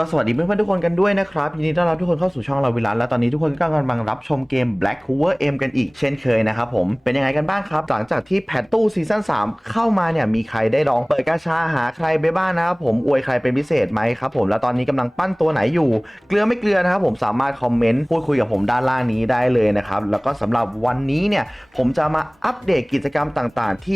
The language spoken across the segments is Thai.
ก็สวัสดีเพื่อนๆทุกคนกันด้วยนะครับยินดีต้อนรับทุกคนเข้าสู่ช่องเราวิลันและตอนนี้ทุกคนก็กำลังรับชมเกม Black Clover M กันอีกเช่นเคยนะครับผมเป็นยังไงกันบ้างครับ หลังจากที่แพทตู้ซีซั่น3 เข้ามาเนี่ยมีใครได้ลองเปิดกาชาหาใครไปบ้างนะครับผมอวยใครเป็นพิเศษไหมครับผมแล้วตอนนี้กำลังปั้นตัวไหนอยู่ เกลือไม่เกลือนะครับผมสามารถคอมเมนต์พูดคุยกับผมด้านล่างนี้ได้เลยนะครับแล้วก็สำหรับวันนี้เนี่ยผมจะมาอัปเดตกิจกรรมต่างๆ ที่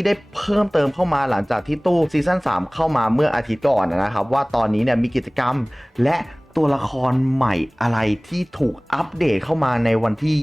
ได้เพิ่มเติมเข้ามาหลังจากที่ตู้ซีซั่น3เข้ามาเมื่ออาทิตย์ก่อนนะครับว่าตอนนี้เนี่ยมีกิจกรรมและ ตัวละครใหม่อะไรที่ถูกอัปเดตเข้ามาในวันที่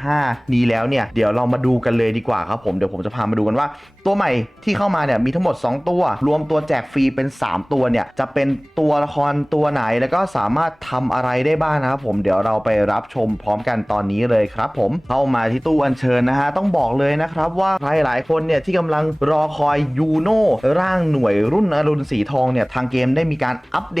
25 นี้แล้วเนี่ย เดี๋ยวเรามาดูกันเลยดีกว่าครับผม เดี๋ยวผมจะพามาดูกันว่า ตัวใหม่ที่เข้ามาเนี่ยมีทั้งหมด 2 ตัว รวมตัวแจกฟรีเป็น 3 ตัวเนี่ย จะเป็นตัวละครตัวไหนแล้วก็สามารถทำอะไรได้บ้างนะครับผมเดี๋ยวเราไปรับชมพร้อมกันตอนนี้เลยครับ ผมเข้ามาที่ตู้อัญเชิญนะฮะต้องบอกเลยนะครับว่าใครหลายคนเนี่ยที่กำลังรอคอยยูโน่ร่างหน่วยรุ่นอรุณสีทองเนี่ยทางเกมได้มีการอัปเด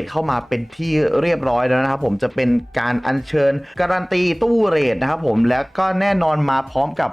ตเข้ามาเป็นที่เรียียบร้อยแล้วนะครับผมจะเป็นการอัญเชิญการันตีตู้เรทนะครับผมแล้วก็แน่นอนมาพร้อมกับ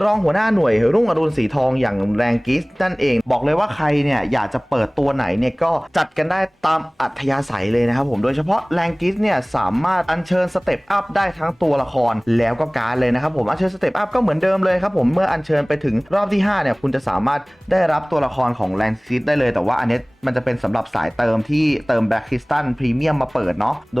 รองหัวหน้าหน่วยรุ่งอรุณสีทองอย่างแรงกิสนั่นเอง บอกเลยว่าใครเนี่ยอยากจะเปิดตัวไหนเนี่ยก็จัดกันได้ตามอัธยาศัยเลยนะครับผมโดยเฉพาะแรงกิสเนี่ยสามารถอัญเชิญสเต็ปอัพได้ทั้งตัวละครแล้วก็การดเลยนะครับผมอัญเชิญสเต็ปอัพก็เหมือนเดิมเลยครับผมเมื่ออัญเชิญไปถึงรอบที่5เนี่ยคุณจะสามารถได้รับตัวละครของแรงกิสได้เลยแต่ว่าอันนี้มันจะเป็นสำหรับสายเติมที่เติมแบ็คคริสตัลพรีเมียมมาเปิดเนาะโด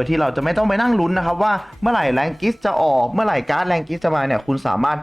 ยที่เราจะไม่ต้องไปนั่งลุ้นนะครับว่าเมื่อไหร่แรงกิสจะออกเมื่อไหร่การ์ดแรงกิสจะมาเนี่ยคุณสามารถ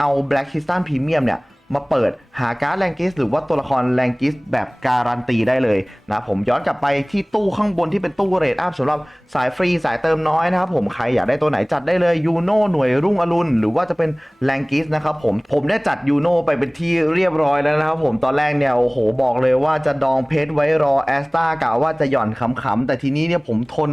เอา Black Crystal Premium เนี่ย มาเปิดหาการ์ดแรงกิสหรือว่าตัวละครแรงกิสแบบการันตีได้เลยนะผมย้อนกลับไปที่ตู้ข้างบนที่เป็นตู้เรทอัพสำหรับสายฟรีสายเติมน้อยนะครับผมใครอยากได้ตัวไหนจัดได้เลยยูโน่หน่วยรุ่งอรุณหรือว่าจะเป็นแรงกิสนะครับผมผมได้จัดยูโน่ไปเป็นที่เรียบร้อยแล้วนะครับผมตอนแรกเนี่ยโอ้โหบอกเลยว่าจะดองเพชรไว้รอแอสตากะว่าจะหย่อนขำๆแต่ทีนี้เนี่ยผมทน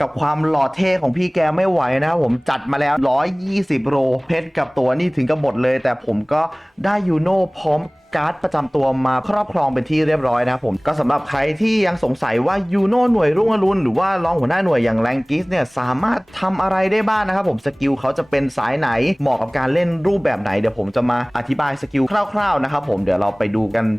กับความหล่อเท่ของพี่แกไม่ไหวนะครับผมจัดมาแล้ว 120 โรเพชรกับตัวนี่ถึงกับหมดเลย แต่ผมก็ได้ยูโน่พร้อม การ์ดประจำตัวมาครอบครองเป็นที่เรียบร้อยนะครับผมก็สำหรับใครที่ยังสงสัยว่ายูโน่หน่วยรุ่งอรุณหรือว่ารองหัวหน้าหน่วยอย่างแรงกิสเนี่ยสามารถทำอะไรได้บ้างนะครับผมสกิลเขาจะเป็นสายไหนเหมาะกับการเล่นรูปแบบไหนเดี๋ยวผมจะมาอธิบายสกิลคร่าวๆนะครับผมเดี๋ยวเราไปดูกัน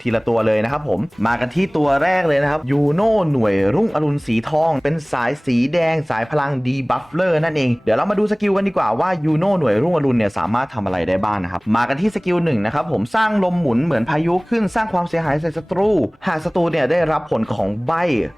ทีละตัวเลยนะครับผมมากันที่ตัวแรกเลยนะครับยูโน่หน่วยรุ่งอรุณสีทอง เป็นสายสีแดงสายพลังดีบัฟเลอร์นั่นเองเดี๋ยวเรามาดูสกิลกันดีกว่าว่ายูโน่หน่วยรุ่งอรุณเนี่ยสามารถทำอะไรได้บ้างนะครับมากันที่สกิลหนึ่งนะครับผมสร้างลมหมุนเหมือนพายุขึ้นสร้างความเสียหายใส่ศัตรู หากศัตรูเนี่ยได้รับผลของใบ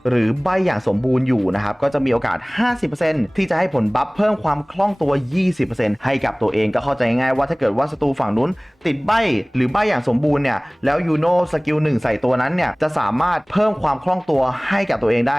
หรือใบอย่างสมบูรณ์อยู่นะครับ ก็จะมีโอกาส 50%ที่จะให้ผลบัฟเพิ่มความคล่องตัว 20%ให้กับตัวเองก็เข้าใจง่ายว่าถ้าเกิดว่าศัตรูฝั่งนู้นติดใบหรือใบอย่างสมบูรณ์เนี่ยแล้วยูโน่สกิลหนึ่งใส่ตัวนั้นเนี่ยจะสามารถเพิ่มความคล่องตัวให้กับตัวเองได้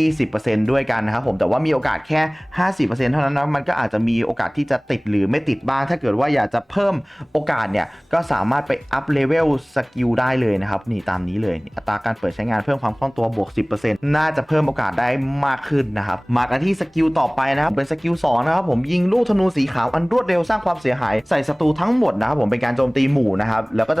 20%ด้วยกันนะครับผมแต่ว่ามีโอกาสแค่ 50%เท่านั้นนะมันก็อาจจะมีโอกาสที่จะติดหรือไม่ติดบ้าง ถ้าเกิดว่าอยากจะเพิ่มโอกาสเนี่ยก็สามารถไปอัพเลเวลสกิลได้เลยนะครับนี่ตามนี้เลยอัตราการเปิดใช้งานเพิ่มความคล่องตัวบวก 10%น่าจะเพิ่มโอกาสได้มากขึ้นนะครับมากันที่สกิลต่อไปนะครับเป็นสกิล2นะครับผมยิงลูกธนูสีขาวอันรวดเร็วสร้างความเสียหายใส่ศัตรูทั้งหมดนะครับผมเป็นการโจมตีหมู่นะครับแล้วก็จ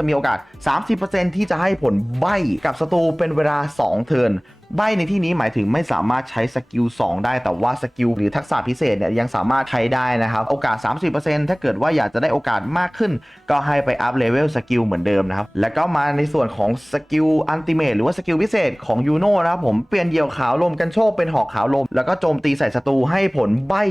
ะมีโอกาส 30%ที่จะให้ผลใบกับศัตรูเป็นเวลา 2 เทิร์น ใบในที่นี้หมายถึงไม่สามารถใช้สกิล2ได้แต่ว่าสกิลหรือทักษะพิเศษเนี่ยยังสามารถใช้ได้นะครับ โอกาส 30%ถ้าเกิดว่าอยากจะได้โอกาสมากขึ้น ก็ให้ไปอัพเลเวลสกิลเหมือนเดิมนะครับ แล้วก็มาในส่วนของสกิลอันติเมทหรือว่าสกิลพิเศษของยูโน่นะครับผมเปลี่ยนเหยี่ยวขาวลมกันโชคเป็นหอกขาวลม แล้วก็โจมตีใส่ศัตรูให้ผลใบ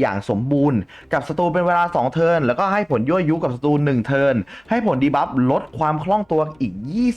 อย่างสมบูรณ์ กับศัตรูเป็นเวลา 2 เทิร์นแล้วก็ให้ผลยั่วยุกับศัตรู1เทิร์นให้ผลดีบัฟลดความคล่องตัวอีก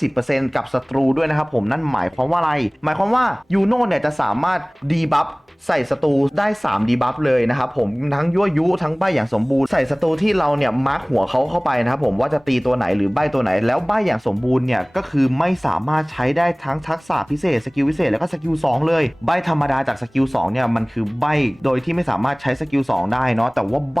20%กับศัตรูด้วยนะครับผมนั่นหมายความว่าอะไร หมายความว่ายูโน่เนี่ยจะสามารถดีบัฟ ใส่ศัตรูได้ 3 ดีบัฟเลยนะครับผมทั้งยั่วยุทั้งใบอย่างสมบูรณ์ใส่ศัตรูที่เราเนี่ยมาร์คหัวเขาเข้าไปนะครับผมว่าจะตีตัวไหนหรือใบตัวไหน แล้วใบอย่างสมบูรณ์เนี่ยก็คือไม่สามารถใช้ได้ทั้งทักษะพิเศษสกิลพิเศษแล้วก็สกิล2เลยใบธรรมดาจากสกิล2เนี่ยมันคือใบโดยที่ไม่สามารถใช้สกิล2ได้เนาะแต่ว่าใบ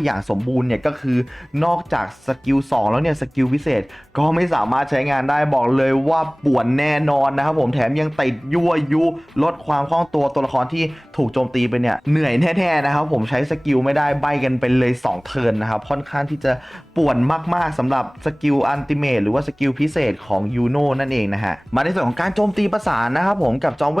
อย่างสมบูรณ์เนี่ยก็คือนอกจากสกิล2แล้วเนี่ยสกิลพิเศษก็ไม่สามารถใช้งานได้บอกเลยว่าป่วนแน่นอนนะครับผมแถมยังติดยั่วยุลดความคล่องตัวตัวละครที่ถูกโจมตีไปเนี่ยเหนื่อยแน่ๆนะครับผมใช้สกิลไม่ได้ใบกันไปเลย 2 เทิร์นนะครับค่อนข้างที่จะป่วนมากๆสำหรับสกิลอันติเมทหรือว่าสกิลพิเศษของยูโน่นั่นเองนะฮะมาในส่วนของการโจมตีประสานนะครับผมกับจอมเว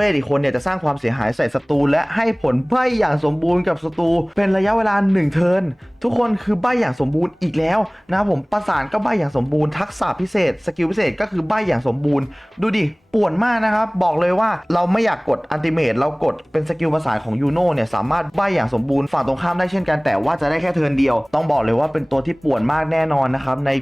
ทอีกคนเนี่ยจะสร้างความเสียหายใส่ศัตรูและให้ผลใบอย่างสมบูรณ์กับศัตรูเป็นระยะเวลา 1 เทิร์นทุกคนคือใบอย่างสมบูรณ์อีกแล้วนะครับผมประสานก็ใบอย่างสมบูรณ์ทักษะพิเศษ สกิลพิเศษก็คือใบอย่างสมบูรณ์ดูดิป่วนมากนะครับ บอกเลยว่าเราไม่อยากกดอันติเมตเรากดเป็นสกิลประสาของยูโน่เนี่ยสามารถใบอย่างสมบูรณ์ฝั่งตรงข้ามได้เช่นกันแต่ว่าจะได้แค่เทิร์นเดียว ต้องบอกเลยว่าเป็นตัวที่ป่วนมากแน่นอนนะครับใน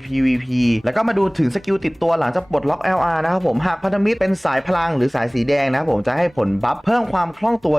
PVP แล้วก็มาดูถึงสกิลติดตัวหลังจากปลดล็อก LR นะครับผมหากพันธมิตรเป็นสายพลังหรือสายสีแดงนะครับผมจะให้ผลบัฟเพิ่มความคล่องตัว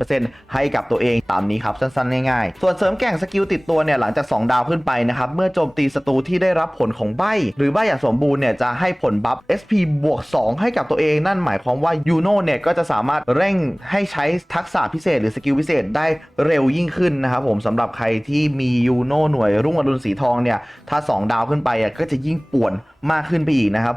20%ให้กับตัวเองตามนี้ครับสั้นๆง่ายๆส่วนเสริมแก่งสกิลติดตัวเนี่ยหลังจาก 2 ดาวขึ้นไปนะครับเมื่อโจมตีศัตรูที่ได้รับผลของใบหรือใบอย่างสมบูรณ์เนี่ยจะให้ผลบัฟ SP บวก2ให้กับตัวเองนั่นหมายความว่ายูโน่เนี่ยก็จะสามารถเร่งให้ใช้ทักษะพิเศษหรือสกิลพิเศษได้เร็วยิ่งขึ้นนะครับผมสำหรับใครที่มียูโน่หน่วยรุ่งอรุณสีทองเนี่ยถ้า 2 ดาวขึ้นไปอะก็จะยิ่งป่วนมากขึ้นไปอีกนะครับ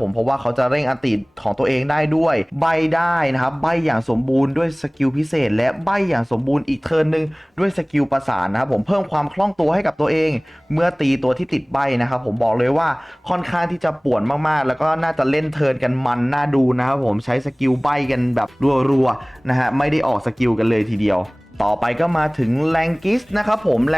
ผมเพราะว่าเขาจะเร่งอันติของตัวเองได้ด้วย ใบได้นะครับใบอย่างสมบูรณ์ด้วยสกิลพิเศษ และใบอย่างสมบูรณ์อีกเทิร์นหนึ่งด้วยสกิลประสานนะครับผมเพิ่มความคล่องตัวให้กับตัวเอง เมื่อตีตัวที่ติดใบนะครับผมบอกเลยว่าค่อนข้างที่จะป่วนมากๆ แล้วก็น่าจะเล่นเทิร์นกันมันน่าดูนะครับผมใช้สกิลใบกันแบบรัวๆนะฮะไม่ได้ออกสกิลกันเลยทีเดียว ต่อไปก็มาถึงแรงกิสนะครับผมแร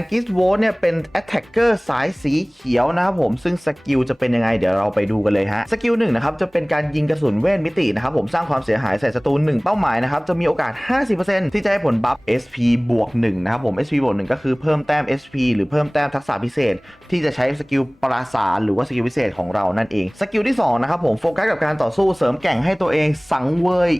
งกิสโวเนี่ยเป็น Attacker สายสีเขียวนะครับผมซึ่งสกิลจะเป็นยังไงเดี๋ยวเราไปดูกันเลยฮะสกิลหนึ่งนะครับจะเป็นการยิงกระสุนเวทมิตินะครับผมสร้างความเสียหายใส่ศัตรูหนึ่งเป้าหมายนะครับจะมีโอกาส 50%ที่จะให้ผลบัฟ SP บวก1นะครับผม SP บวก1ก็คือเพิ่มแต้ม SP หรือเพิ่มแต้มทักษะพิเศษ ที่จะใช้สกิลปราสาหรือว่าสกิลพิเศษของเรานั่นเองสกิลที่สองนะครับผมโฟกัสกับการต่อสู้เสริมแก่งให้ตัวเองสังเวย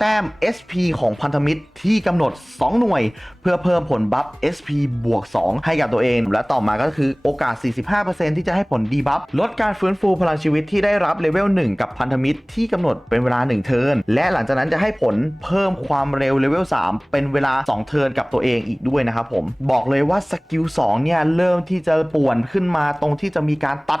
แต้ม SP ของพันธมิตรที่กำหนด 2 หน่วยเพื่อเพิ่มผลบัฟ SP บวก 2 ให้กับตัวเอง และต่อมาก็คือโอกาส 45%ที่จะให้ผลดีบัฟลดการฟื้นฟูพลังชีวิตที่ได้รับเลเวล 1 กับพันธมิตรที่กำหนดเป็นเวลา 1 เทิร์นและหลังจากนั้นจะให้ผลเพิ่มความเร็วเลเวล 3 เป็นเวลา 2 เทิร์นกับตัวเองอีกด้วยนะครับผม บอกเลยว่าสกิล 2 เนี่ย เริ่มที่จะป่วนขึ้นมาตรงที่จะมีการตัด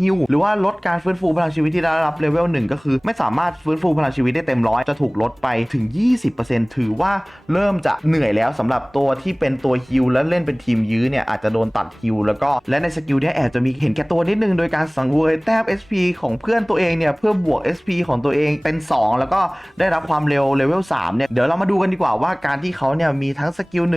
ฮิวหรือว่าลดการฟื้นฟูพลังชีวิตที่ได้รับเลเวล 1 ก็คือ ไม่สามารถฟื้นฟูพลังชีวิตได้เต็มร้อยจะถูกลดไปถึง 20%ถือว่าเริ่มจะเหนื่อยแล้วสำหรับตัวที่เป็นตัวฮิลและเล่นเป็นทีมยื้อเนี่ยอาจจะโดนตัดฮิลแล้วก็และในสกิลเนี่ยแอบจะมีเห็นแก่ตัวนิดนึงโดยการสังเวยแต้ม SP ของเพื่อนตัวเองเนี่ยเพื่อบวก SP ของตัวเองเป็น 2 แล้วก็ได้รับความเร็วเลเวล3เนี่ยเดี๋ยวเรามาดูกันดีกว่าว่าการที่เขาเนี่ยมีทั้งสกิล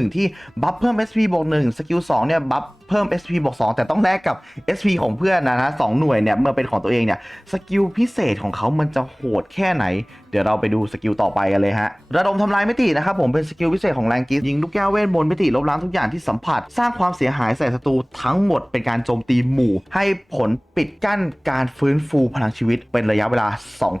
1ที่บัฟเพิ่ม SP บวก1สกิล2เนี่ยบัฟ เพิ่ม SP บวก2แต่ต้องแลกกับ SP ของเพื่อนนะนะสองหน่วยเนี่ยเมื่อเป็นของตัวเองเนี่ยสกิลพิเศษของเขามันจะโหดแค่ไหน เดี๋ยวเราไปดูสกิลต่อไปกันเลยฮะระดมทำลายมิตินะครับผมเป็นสกิลพิเศษของแรงกิสยิงลูกแก้วเวทมนต์มิติลบล้างทุกอย่างที่สัมผัส สร้างความเสียหายใส่ศัตรูทั้งหมดเป็นการโจมตีหมู่ ให้ผลปิดกั้นการฟื้นฟูพลังชีวิต เป็นระยะเวลา 2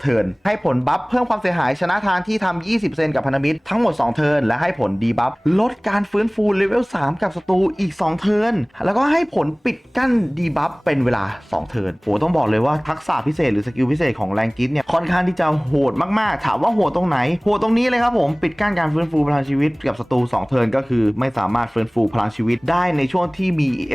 เทิร์นให้ผลบัฟเพิ่มความเสียหายชนะทางที่ทำ20%กับพันธมิตรทั้งหมด 2 เทิร์นและให้ผลดีบัฟลดการฟื้นฟูเลเวล3กับศัตรูอีก 2 เทิร์นแล้วก็ให้ผลปิดกั้นดีบัฟเป็นเวลา 2 เทิร์นโหต้องบอกเลยว่าทักษะพิเศษหรือสกิลพิเศษของแรงกิสเนี่ยค่อนข้างที่จะโหดมากๆ ถามว่าโหดตรงไหน โหดตรงนี้เลยครับผม ปิดกั้นการฟื้นฟูพลังชีวิตกับศัตรู2 เทิร์นก็คือไม่สามารถฟื้นฟูพลังชีวิตได้ในช่วงที่มีเอ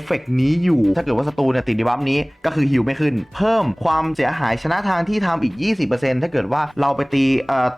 ฟเฟกต์นี้อยู่ ถ้าเกิดว่าศัตรูเนี่ยติดดีบัฟนี้ก็คือฮิวไม่ขึ้น เพิ่มความเสียหายชนะทางที่ทำอีก 20%ถ้าเกิดว่าเราไปตี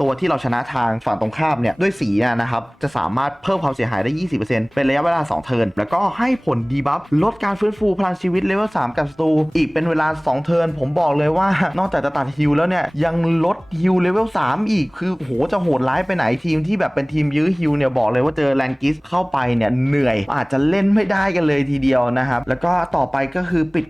ตัวที่เราชนะทางฝั่งตรงข้ามเนี่ยด้วยสีนยนะครับจะสามารถเพิ่มความเสียหายได้ 20%เป็นระยะเวลา 2 เทิร์นแล้วก็ให้ผลดีบัฟลดการฟื้นฟูพลังชีวิตเลเวล3กับศัตรูอีกเป็นเวลา 2 เทิร์นผมบอกเลยว่านอกจากจะตัดฮิวแล้วเนี่ย ยังลดฮิวเลเวล3อีกคือโหจะโหดร้ายไปไหนทีมที่แบบเป็นทีมยื้อฮิวเนี่ยบอกเลยว่าเจอแลนกิสเข้าไปเนี่ยเหนื่อย อาจจะเล่นไม่ได้กันเลยทีเดียวนะครับ แล้วก็ต่อไปก็คือปิด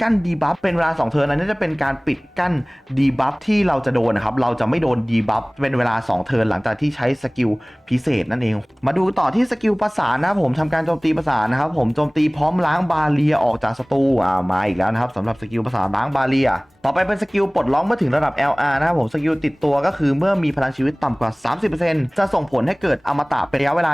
กั้นดีบัฟเป็นเวลา 2 เทิร์นอันนี้จะเป็นการปิดกั้นดีบัฟที่เราจะโดนนะครับเราจะไม่โดนดีบัฟเป็นเวลา 2 เทิร์นหลังจากที่ใช้สกิลพิเศษนั่นเอง มาดูต่อที่สกิลประสานนะผมทำการโจมตีประสานนะครับผมโจมตีพร้อมล้างางบาเรียออกจากศัตรูอ่ามาอีกแล้วนะครับสำหรับสกิลภาษาล้างบาเรียต่อไปเป็นสกิลปลดล็อกเมื่อถึงระดับ LR นะครับผมสกิลติดตัวก็คือเมื่อมีพลังชีวิตต่ำกว่า 30%จะส่งผลให้เกิดอมตะเป็นระยะเวลา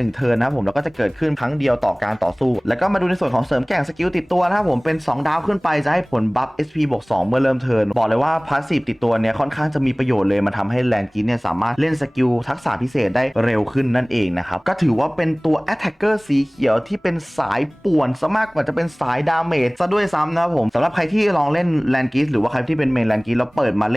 1 เทิร์นนะครับผมแล้วก็จะเกิดขึ้นครั้งเดียวต่อการต่อสู้ แล้วก็มาดูในส่วนของเสริมแก่งสกิลติดตัวนะครับผมเป็น 2 ดาวขึ้นไปจะให้ผลบัฟ SP บวก2เมื่อเริ่มเทิร์นบอกเลยว่าพาสซีฟติดตัวเนี่ยค่อนข้างจะมีประโยชน์เลยมันทำให้แลนกินเนี่ยสามารถเล่นสกิลทักษะพิเศษได้เร็วขึ้นนั่นเองนะครับก็ถือว่าเป็นตัว Attacker สีเขียวที่เป็นสายป่วนซะมากกว่าจะเป็นสายดาเมจซะด้วยซ้ำนะครับผมสำหรับใครที่ลองเล่นแลนกิสหรือว่าใครที่เป็นเมนแลนกีเราเปิดมาเ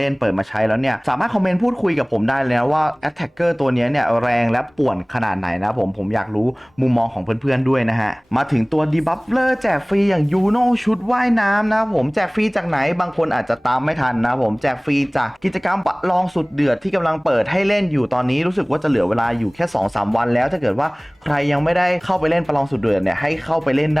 ล่นเปิดมาใช้แล้วเนี่ยสามารถคอมเมนต์พูดคุยกับผมได้เลยนะว่า Attacker ตัวนี้เนี่ยแรงและป่วนขนาดไหนนะผมผมอยากรู้มุมมองของเพื่อนๆด้วยนะฮะ มาถึงตัวดีบัฟเลอร์แจกฟรีอย่างยูโนชุดว่ายน้ำนะผมแจกฟรีจากไหนบางคนอาจจะตามไม่ทันนะผมแจกฟรีจากกิจกรรมประลองสุดเดือดที่กำลังเปิดให้เล่นอยู่ตอนนี้รู้สึกว่าจะเหลือเวลาอยู่แค่ 2-3 วันแล้วถ้าเกิดว่าใครยังไม่ได้เข้าไปเล่นประลองสุดเดือดเนี่ยให้เข้าไปเล่นไ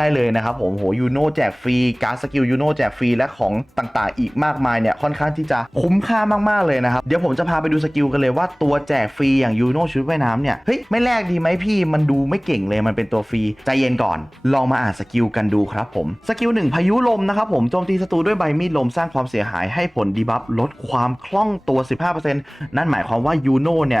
ด้เลยนะครับผมโหยูโนแจกฟรีการสกิลยูโนแจกฟรีและของต่างๆ อีกมากมายเนี่ยค่อนข้างที่จะคุ้มค่ามากๆเลยนะครับ เดี๋ยวผมจะพาไปดูสกิลกันเลยว่าตัวแจกฟรีอย่างยูโน่ชุดว่ายน้ำเนี่ยเฮ้ยไม่แลกดีไหมพี่มันดูไม่เก่งเลยมันเป็นตัวฟรีใจเย็นก่อน ลองมาอ่านสกิลกันดูครับผมสกิลหนึ่งพายุลมนะครับผมโจมตีศัตรูด้วยใบมีดลมสร้างความเสียหายให้ผลดีบัฟลดความคล่องตัว 15%นั่นหมายความว่ายูโน่เนี่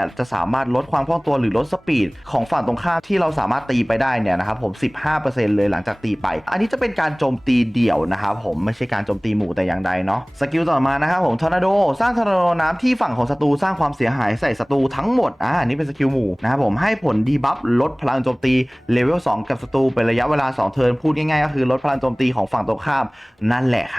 ยจะสามารถลดความคล่องตัวหรือลดสปีดของฝั่งตรงข้ามที่เราสามารถตีไปได้เนี่ยนะครับผม 15%เลยหลังจากตีไป อันนี้จะเป็นการโจมตีเดี่ยวนะครับผมไม่ใช่การโจมตีหมู่แต่อย่างใดเนาะสกิลต่อมานะครับผมทอร์นาโดสร้างทอร์นาโดน้ำที่ฝั่งของศัตรูสร้างความเสียหายใส่ศัตรูทั้งหมดอ่านนี้เป็นสกิลหมู่นะครับผมให้ผลดีบัฟลดพลังโจมตีเลเวล2กับศัตรูเป็นระยะเวลา 2 เทิร์นพูดง่ายๆก็คือลดพลังโจมตีของฝั่งตรงข้ามนั่นแหละค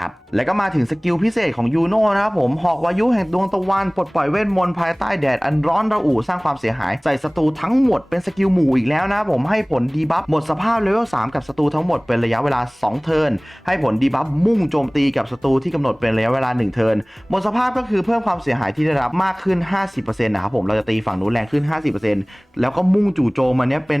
รับแล้วก็มาถึงสกิลพิเศษของยูโน่นะครับผมหอกวายุแห่งดวงตะวันปลดปล่อยเวทมนต์ภายใต้แดดอันร้อนระอุสร้างความเสียหายใส่ศัตรูทั้งหมดเป็นสกิลหมู่อีกแล้วนะครับผมให้ผลดีบัฟหมดสภาพเลเวล3กับศัตรูทั้งหมดเป็นระยะเวลา 2 เทิร์นให้ผลดีบัฟมุ่งโจมตีกับศัตรูที่กำหนดเป็นระยะเวลาลา 1 เทิร์นหมดสภาพก็คือเพิ่มความเสียหายที่ได้รับมากขึ้น 50%นะครับผมเราจะตีฝั่งนู้นแรงขึ้น 50%แล้วก็มุ่งจู่โจมมันเนี้ยเป็น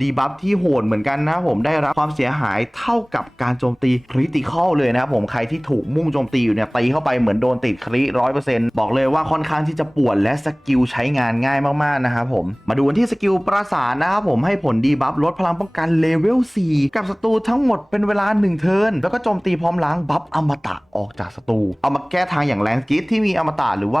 ดีบัฟที่โหดเหมือนกันนะผมได้รับความเสียหายเท่ากับการโจมตีคริติคอลเลยนะครับผมใครที่ถูกมุ่งโจมตีอยู่เนี่ยตีเข้าไปเหมือนโดนติดคริร้อยเปอร์เซ็นต์บอกเลยว่าค่อนข้างที่จะปวดและสกิลใช้งานง่ายมากๆนะครับผมมาดูกันที่สกิลประสานนะครับผมให้ผลดีบัฟลดพลังป้องกันเลเวล4กับศัตรูทั้งหมดเป็นเวลา 1 เทิร์นแล้วก็โจมตีพร้อมล้างบัฟอมตะออกจากศัตรูเอามาแก้ทางอย่างแรงกิทที่มีอมตะหรือว่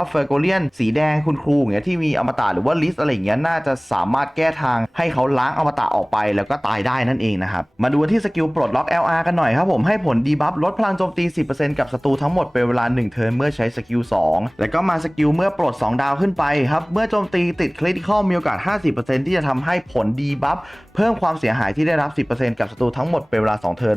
าเฟอร์โกเลียนสีแดงคุณครูอย่างเงี้ยที่มีอมตะหรือว่าลิสอะไรอย่างเงี้ยน่าจะสามารถแก้ทางให้เขาล้างอมตะออกไปแล้วก็ตายได้นั่นเองนะครับมาดูที่สกิลปลดล็อก LR กันหน่อยครับผมให้ผลดีบัฟลดพลังโจมตี 10%กับศัตรูทั้งหมดเป็นเวลา 1 เทิร์นเมื่อใช้สกิล2แล้วก็มาสกิลเมื่อปลด 2 ดาวขึ้นไปครับเมื่อโจมตีติดคริติคอลมีโอกาส 50%ที่จะทำให้ผลดีบัฟเพิ่มความเสียหายที่ได้รับ 10%กับศัตรูทั้งหมดเป็นเวลา 2 เทิร์น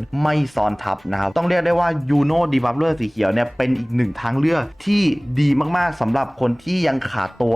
ไม่ซ้อนทับนะครับต้องเรียกได้ว่ายูโนดีบัฟเลอร์สีเขียวเนี่ยเป็นอีกหนึ่งทางเลือกที่ดีมากๆสำหรับคนที่ยังขาดตัว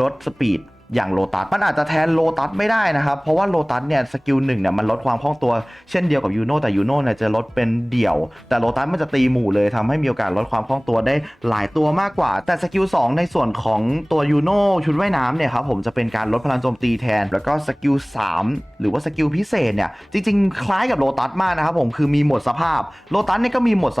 ลดสปีด อย่างโลตัสมันอาจจะแทนโลตัสไม่ได้นะครับ เพราะว่าโลตัสเนี่ยสกิลหนึ่งเนี่ยมันลดความคล่องตัวเช่นเดียวกับยูโน่แต่ยูโน่เนี่ยจะลดเป็นเดี่ยว แต่โลตัสมันจะตีหมู่เลยทำให้มีโอกาสลดความคล่องตัวได้หลายตัวมากกว่า แต่สกิล2ในส่วนของตัวยูโน่ชุดว่ายน้ำเนี่ยครับผมจะเป็นการลดพลังโจมตีแทน แล้วก็สกิล3หรือว่าสกิลพิเศษเนี่ยจริงๆ คล้ายกับโลตัสมากนะครับผมคือมีหมดสภาพโลตัสเนี่ยก็มีหมดส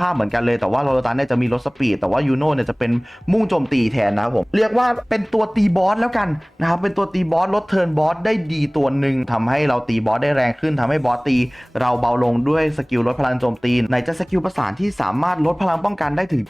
ภาพเหมือนกันเลยแต่ว่าโลตัสเนี่ยจะมีลดสปีดแต่ว่ายูโน่เนี่ยจะเป็นมุ่งโจมตีแทนนะครับผมเรียกว่าเป็นตัวตีบอสแล้วกันนะครับเป็นตัวตีบอสลดเทิร์นบอสได้ดีตัวหนึ่งทำให้เราตีบอสได้แรงขึ้นทำให้บอสตี เราเบาลงด้วยสกิลลดพลังโจมตีไหนจะสกิลประสานที่สามารถลดพลังป้องกันได้ถึง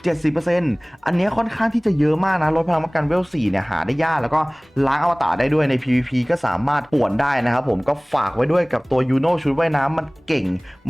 70%อันเนี้ค่อนข้างที่จะเยอะมากนะลดพลังป้องกันเวล4เนี่ยหาได้ยากแล้วก็ล้างอวตารได้ด้วยใน PVP ก็สามารถป่วนได้นะครับผมก็ฝากไว้ด้วยกับตัวยูโนชุดว่ายน้ำมันเก่ง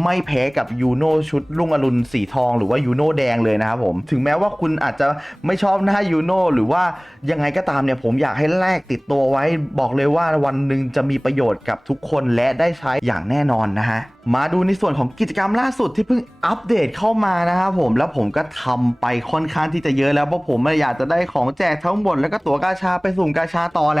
ไม่แพ้กับยูโนชุดลุ่งอรุณสีทอง หรือว่ายูโนแดงเลยนะครับผมถึงแม้ว่าคุณอาจจะไม่ชอบหน้ายูโนหรือว่ายังไงก็ตามเนี่ยผมอยากให้แลกติดตัวัวไว้บอกเลยว่าวันหนึ่งจะมีประโยชน์กับทุกคนและได้ใช้อย่างแน่นอนนะฮะ มาดูในส่วนของกิจกรรมล่าสุดที่เพิ่งอัปเดตเข้ามานะครับผมแล้วผมก็ทำไปค่อนข้างที่จะเยอะแล้วเพราะผมอยากจะได้ของแจกทั้งหมดแล้วก็ตั๋วกาชาไปสุ่มกาชาต่อแ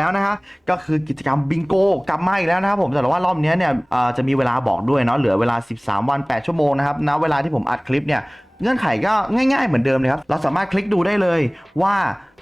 ล้วนะฮะก็คือกิจกรรมบิงโกกลับมาอีกแล้วนะครับผมแต่ว่ารอบนี้เนี่ยจะมีเวลาบอกด้วยเนาะเหลือเวลา 13 วัน 8 ชั่วโมงนะครับณเวลาที่ผมอัดคลิปเนี่ยเงื่อนไขก็ง่าย ๆ เหมือนเดิมเลยครับเราสามารถคลิกดูได้เลยว่า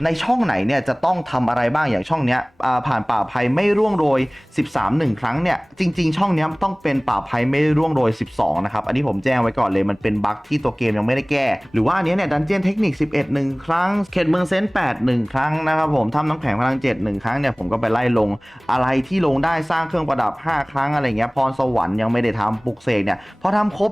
ในช่องไหนเนี่ยจะต้องทำอะไรบ้างอย่างช่องเนี้ยผ่านป่าภัยไม่ร่วงโรย 13 1 ครั้งเนี่ยจริง ๆ ช่องเนี้ยต้องเป็นป่าภัยไม่ร่วงโรย 12 นะครับ อันนี้ผมแจ้งไว้ก่อนเลยมันเป็นบั๊กที่ตัวเกมยังไม่ได้แก้ หรือว่าอันเนี้ยเนี่ยดันเจียนเทคนิค 11 1 ครั้ง เขตเมืองเซนต์8 1 ครั้งนะครับผมทำน้ำแข็งพลัง 7 1 ครั้งเนี่ยผมก็ไปไล่ลงอะไรที่ลงได้สร้างเครื่องประดับ 5 ครั้งอะไรเงี้ยพรสวรรค์ยังไม่ได้ทำปลุกเสกเนี่ยพอทำครบ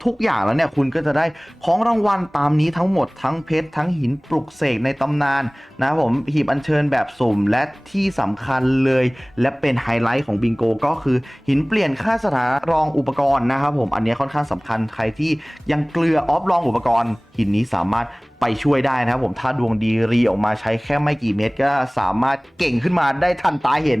ทุกอย่างแล้วเนี่ยคุณก็จะได้ของรางวัลตามนี้ทั้งหมดทั้งเพชรทั้งหินปลุกเสกในตำนานนะครับผมหีบอัญเชิญแบบสุ่มและที่สำคัญเลย และเป็นไฮไลท์ของบิงโกก็คือหินเปลี่ยนค่าสถานรองอุปกรณ์นะครับผมอันนี้ค่อนข้างสำคัญใครที่ยังเกลือออฟรองอุปกรณ์ินนี้สามารถไปช่วยได้นะครับผมถ้าดวงดีรีออกมาใช้แค่ไม่กี่เม็ดก็สามารถเก่งขึ้นมาได้ทันตาเห็น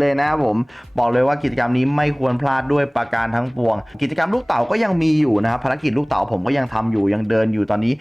เลยนะครับผมบอกเลยว่ากิจกรรมนี้ไม่ควรพลาดด้วยประการทั้งปวง กิจกรรมลูกเต๋าก็ยังมีอยู่นะครับภารกิจลูกเต๋าผมก็ยังทำอยู่ยังเดินอยู่ตอนนี้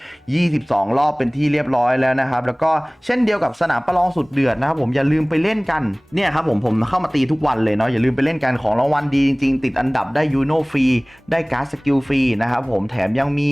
22 รอบเป็นที่เรียบร้อยแล้วนะครับแล้วก็เช่นเดียวกับสนามประลองสุดเดือดนะครับผมอย่าลืมไปเล่นกันเนี่ยครับผมผมเข้ามาตีทุกวันเลยเนาะอย่าลืมไปเล่นกันของรางวัลดีจริงๆ ติดอันดับได้ยูโนฟรีได้การ์ดสกิลฟรีนะครับผมแถมยังมี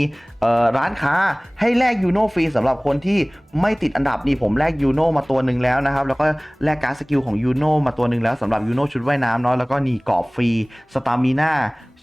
ร้านค้าให้ให้แลกยูโนฟรีสำหรับคนที่ไม่ติดอันดับนี่ผมแลกยูโนมาตัวหนึ่งแล้วนะครับ แล้วก็แลกการ์ดสกิลของยูโนมาตัวหนึ่งแล้วสำหรับยูโนชุดว่ายน้ำเนาะแล้วก็นี่กรอบฟรีสตามิน่า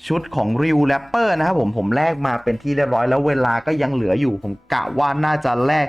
ชุดของริวแรปเปอร์นะครับผมผมแลกมาเป็นที่เรียบร้อยแล้วเวลาก็ยังเหลืออยู่ ผมกะว่าน่าจะแลก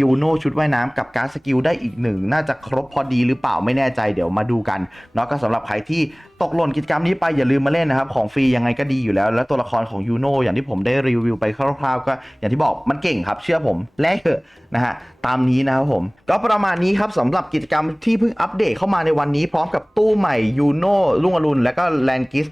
ยูโนชุดว่ายน้ำกับการ์ดสกิลได้อีกหนึ่ง น่าจะครบพอดีหรือเปล่าไม่แน่ใจเดี๋ยวมาดูกันเนาะก็สำหรับใครที่ตกหล่นกิจกรรมนี้ไปอย่าลืมมาเล่นนะครับของฟรียังไงก็ดีอยู่แล้ว แล้วตัวละครของยูโนอย่างที่ผมได้รีวิวไปคร่าวๆก็อย่างที่บอกมันเก่งครับเชื่อผมแลกเถอะนะฮะตามนี้นะครับผม ก็ประมาณนี้ครับสำหรับกิจกรรมที่เพิ่งอัปเดตเข้ามาในวันนี้พร้อมกับตู้ใหม่ยูโน่รุ่งอรุณและก็แลนกิส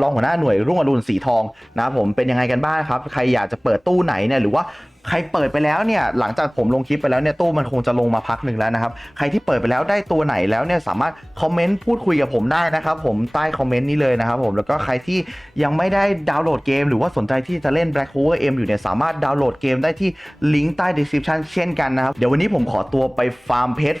รองหัวหน้าหน่วยรุ่งอรุณสีทองนะครับผมเป็นยังไงกันบ้างครับ ใครอยากจะเปิดตู้ไหนเนี่ยหรือว่า ใครเปิดไปแล้วเนี่ยหลังจากผมลงคลิปไปแล้วเนี่ยตู้มันคงจะลงมาพักหนึ่งแล้วนะครับ ใครที่เปิดไปแล้วได้ตัวไหนแล้วเนี่ยสามารถคอมเมนต์พูดคุยกับผมได้นะครับผมใต้คอมเมนต์นี้เลยนะครับผมแล้วก็ใครที่ยังไม่ได้ดาวน์โหลดเกม หรือว่าสนใจที่จะเล่น Black Clover M อยู่เนี่ยสามารถดาวน์โหลดเกมได้ที่ลิงก์ใต้ description เช่นกันนะครับเดี๋ยววันนี้ผมขอตัวไปฟาร์มเพชร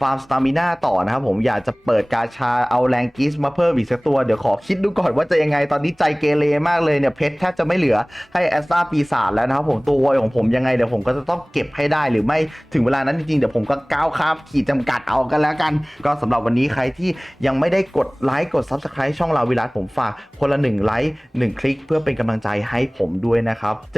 ฟาร์มสตามิน่าต่อนะครับผมอยากจะเปิดกาชาเอาแรงกิสมาเพิ่มอีกสักตัวเดี๋ยวขอคิดดูก่อนว่าจะยังไงตอนนี้ใจเกเรมากเลยเนี่ยเพชรแทบจะไม่เหลือให้แอสตาปีศาจแล้วนะครับผมตัววอยของผมยังไงเดี๋ยวผมก็จะต้องเก็บให้ได้หรือไม่ถึงเวลานั้นจริงๆเดี๋ยวผมก็ก้าวข้ามขีดจำกัดเอากันแล้วกัน ก็สำหรับวันนี้ใครที่ยังไม่ได้กดไลค์กด Subscribe ช่องเราวิรัตผมฝากคนละ1ไลค์1คลิกเพื่อเป็นกำลังใจให้ผมด้วยนะครับเจ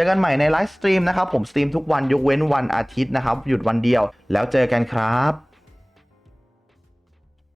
อกันใหม่ในไลฟ์สตรีมนะครับผมสตรีมทุกวันยกเว้นวันอาทิตย์นะครับหยุดวันเดียว แล้วเจอกันครับ